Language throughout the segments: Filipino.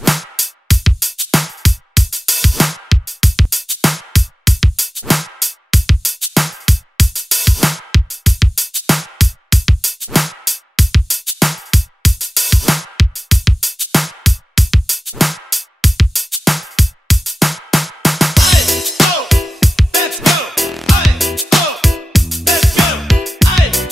you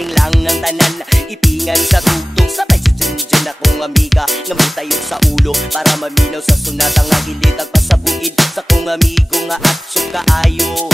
Daming lang ang tanan. Ipingan sa tugtog Sabay Junjun akong amiga. Ngamit tayo sa ulo Para maminaw sa sunat. Ang agilitag pa sa kong amigo nga at kaayo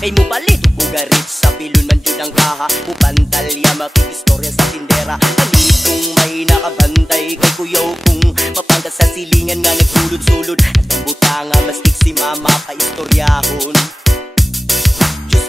Kay mo palit bugarit sa pilon man jud ang kaha. Upantalya makikistorya sa tindera. Kanitong may nakabantay kay kuyaw kung Mapangkas sa silingan nga nagsulod-sulod. At ang butanga mas si mama pa istoryahon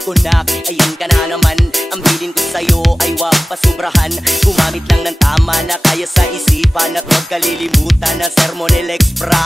ko na. Ayan ka na naman. Ang bilin ko sa'yo ay wag pasubrahan. Gumamit lang ng tama na kaya sa isipan. At huwag kalilimutan na sermon Extra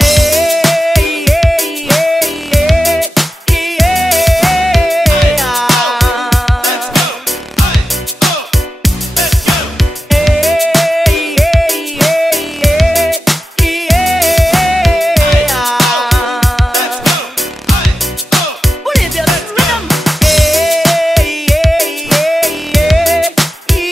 Hey,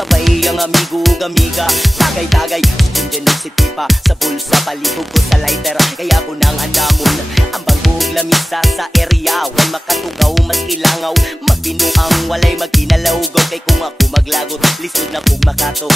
Kasabay ang amigo ug amiga Tagay-tagay, si Jinjen ug si Pipa Sa pulsa palihog ko sa lighter Kaya ko nang andamon. Ang bangog lamisa sa area Way makatugaw, mas kilangaw Magbinuang walay magkinalaw Go kay kung ako maglagot Lisod na kong makato.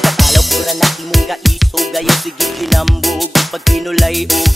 Katalaw ko ra na imong kaisog Gayo sige kinambog. Pag pinulay og.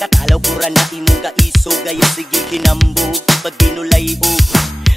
Katalaw ko ra na imong kaisog Gayo sige kinambog. Pag pinulay og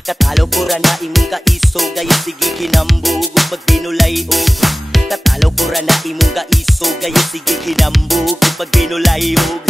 Katalaw ko ra na imong kaisog Gayo sige kinambog Pag pinulay og Katalaw ko ra na imong kaisog Gayo sige kinambog Pag pinulay og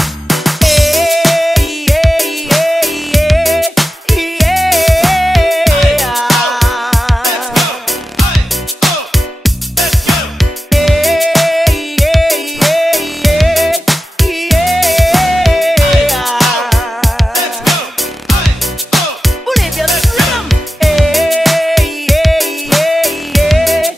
Hey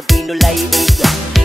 pag dinulay og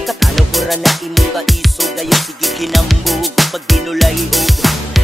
Katalo ko ra na imong kaisog Gayo sige kinambog. Pag dinulay og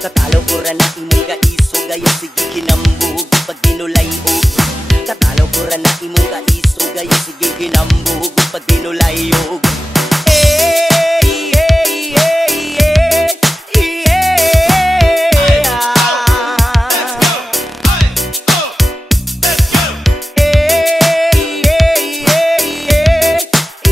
Katalo ko ra na imong kaisog Gayo sige kinambog. Pag dinulay og Katalo ko ra na imong kaisog Gayo sige kinambog.